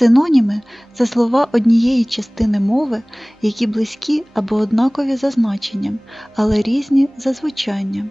Синоніми це слова однієї частини мови, які близькі або однакові за значенням, але різні за звучанням.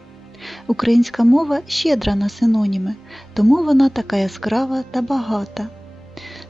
Українська мова щедра на синоніми, тому вона така яскрава та багата.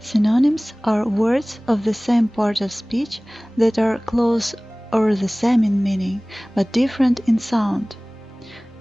Synonyms are words of the same part of speech that are close or the same in meaning, but different in sound.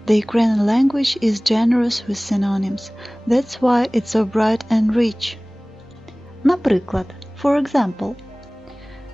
The Ukrainian language is generous with synonyms, that's why it's so bright and rich. Наприклад, for example,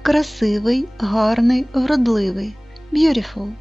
красивий, гарний, вродливий, beautiful.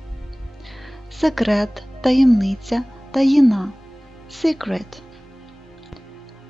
Секрет, таємниця, таїна, secret.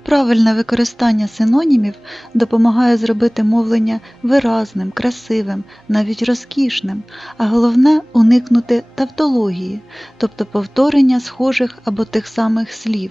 Правильне використання синонімів допомагає зробити мовлення виразним, красивим, навіть розкішним, а головне уникнути тавтології, тобто повторення схожих або тих самих слів.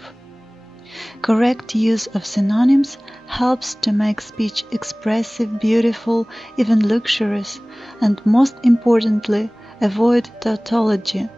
Correct use of synonyms helps to make speech expressive, beautiful, even luxurious, and most importantly, avoid tautology,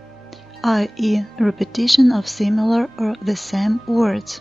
i.e. repetition of similar or the same words.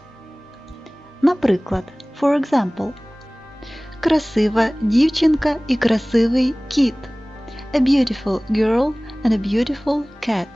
Наприклад, for example, красива дівчинка і красивий кіт. A beautiful girl and a beautiful cat.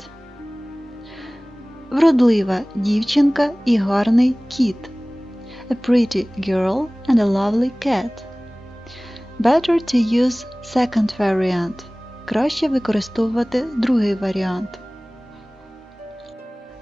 Вродлива дівчинка і гарний кіт. A pretty girl and a lovely cat. Better to use second variant. Краще використовувати другий варіант.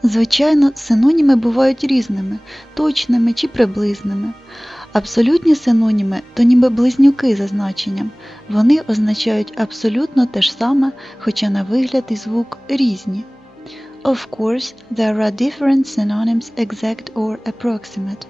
Звичайно, синоніми бувають різними, точними чи приблизними. Абсолютні синоніми то ніби близнюки за значенням. Вони означають абсолютно те ж саме, хоча на вигляд і звук різні. Of course, there are different synonyms exact or approximate.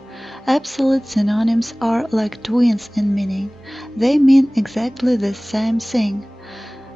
Absolute synonyms are like twins in meaning. They mean exactly the same thing,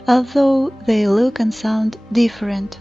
although they look and sound different.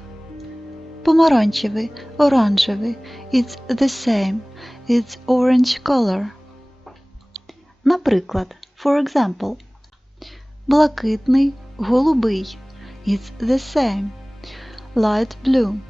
Помаранчевий, оранжевий. It's the same. It's orange color. Наприклад, for example, блакитний, голубий. It's the same. Light blue.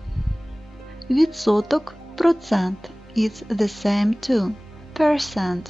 Відсоток, процент. It's the same too. Percent.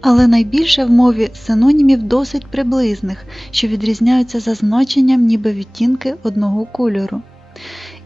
Але найбільше в мові синонімів досить приблизних, що відрізняються за значенням ніби відтінки одного кольору.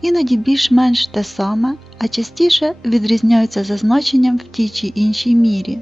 Іноді більш-менш те саме, а частіше відрізняються за значенням в тій чи іншій мірі.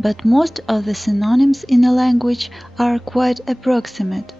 But most of the synonyms in a language are quite approximate,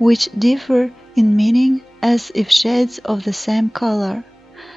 which differ in meaning as if shades of the same color.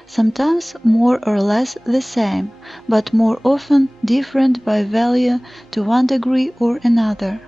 Sometimes more or less the same, but more often different by value to one degree or another.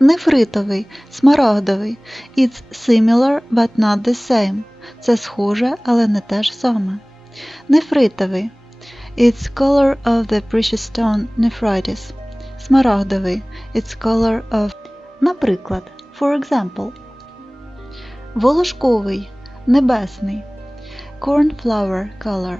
Нефритовий, смарагдовий. It's similar but not the same. Це схоже, але не те ж саме. Нефритовий. It's color of the precious stone nephritis. Смарагдовий. It's color of. Наприклад, for example. Волошковий, небесний. Cornflower color.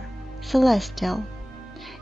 Celestial.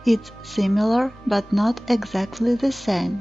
It's similar but not exactly the same.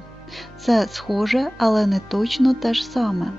Це схоже, але не точно те ж саме.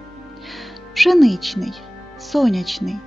Пшеничний, сонячний.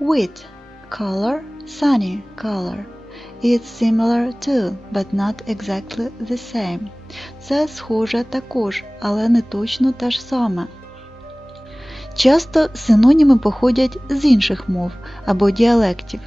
Wheat color, sunny color. It's similar too, but not exactly the same. Це схоже також, але не точно те ж саме. Часто синоніми походять з інших мов або діалектів,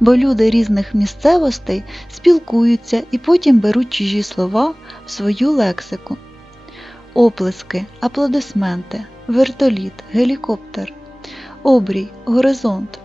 бо люди різних місцевостей спілкуються і потім беруть чужі слова в свою лексику. Оплески, аплодисменти, вертоліт, гелікоптер, обрій, горизонт.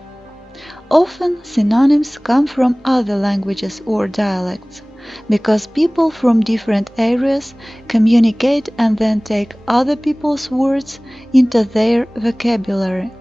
Often synonyms come from other languages or dialects because people from different areas communicate and then take other people's words into their vocabulary.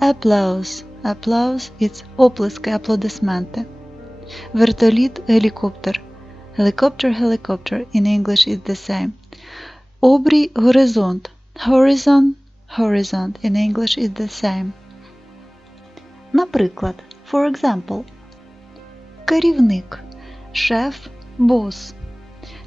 Applause. Applause – it's оплески, аплодисменти. Вертоліт, гелікоптер. Helicopter, helicopter. In English is the same. Обрій, горизонт. Horizon, horizon. In English is the same. Наприклад, for example, керівник, Шеф, boss,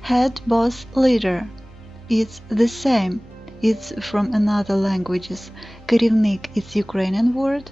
head, boss, leader. It's the same. It's from another languages. Керівник it's Ukrainian word.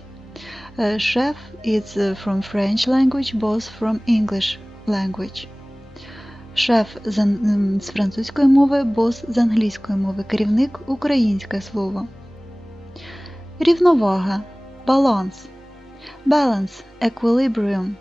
Uh, chef is uh, from French language, boss from English language. шеф з французької мови, бос з англійської мови, керівник українське слово. Рівновага, баланс. Balance, equilibrium.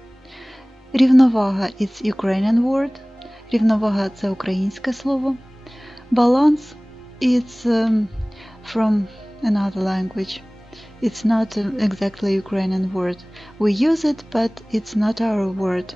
Рівновага it's Ukrainian word. Рівновага це українське слово. Balance it's um, from another language. It's not um, exactly Ukrainian word. We use it, but it's not our word.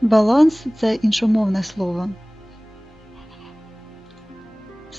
Баланс це іншомовне слово.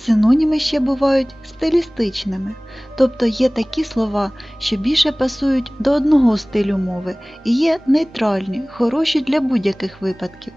Синоніми ще бувають стилістичними, тобто є такі слова, що більше пасують до одного стилю мови і є нейтральні, хороші для будь-яких випадків.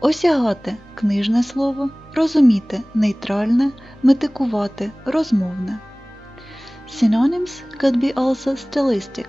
Осягати книжне слово, розуміти нейтральне, метикувати розмовне. Synonyms could be also stylistic.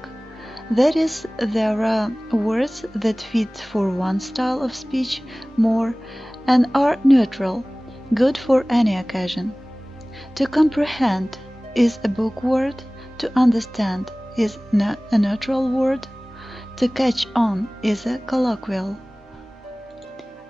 That is, there are words that fit for one style of speech more and are neutral, good for any occasion. To comprehend is a book word, to understand is ne- a neutral word, to catch on is a colloquial.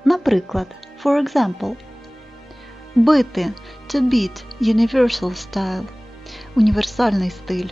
Наприклад, for example, бити to beat universal style універсальний стиль,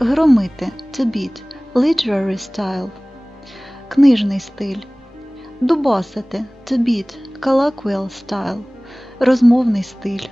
громити to beat literary style, книжний стиль, дубасити to beat colloquial style, Розмовний стиль.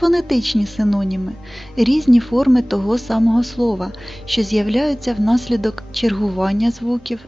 Фонетичні синоніми різні форми того самого слова, що з'являються внаслідок чергування звуків,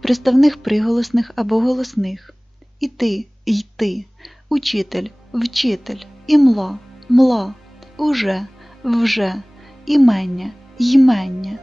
приставних приголосних або голосних. Іти, йти, учитель, вчитель, імла, мла, уже, вже, імення, ймення.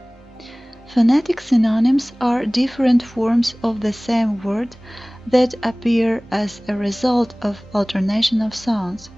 Phonetic synonyms are different forms of the same word that appear as a result of alternation of sounds,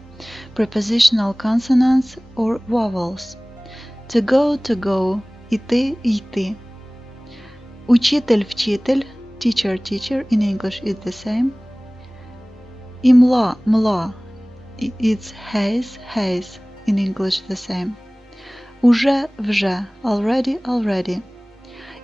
prepositional consonants or vowels. To go, to go, іти, йти. Учитель, вчитель, teacher, teacher, in English is the same. Імла, мла, i- it's haze, haze, in English the same. Уже, вже, already, already.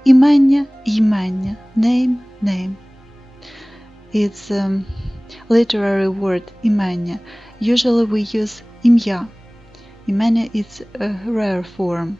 Імення, ймення, name, name. It's um, literary word імення. Usually we use ім'я. Імення it's a rare form.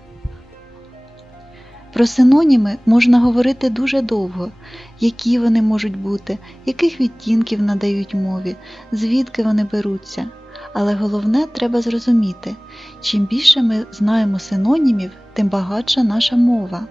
Про синоніми можна говорити дуже довго, які вони можуть бути, яких відтінків надають мові, звідки вони беруться. Але головне треба зрозуміти, чим більше ми знаємо синонімів, тим багатша наша мова.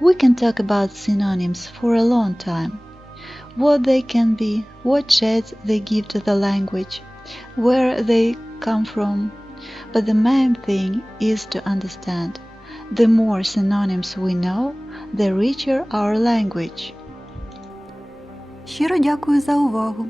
We can talk about synonyms for a long time. What they can be, what shades they give to the language, where they come from. But the main thing is to understand. The more synonyms we know, the richer our language. Щиро дякую за увагу.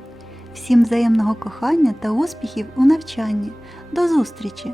Всім взаємного кохання та успіхів у навчанні. До зустрічі!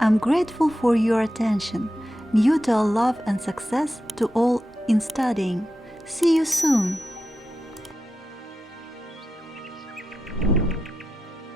I'm grateful for your attention. Mutual love and success to all in studying. See you soon!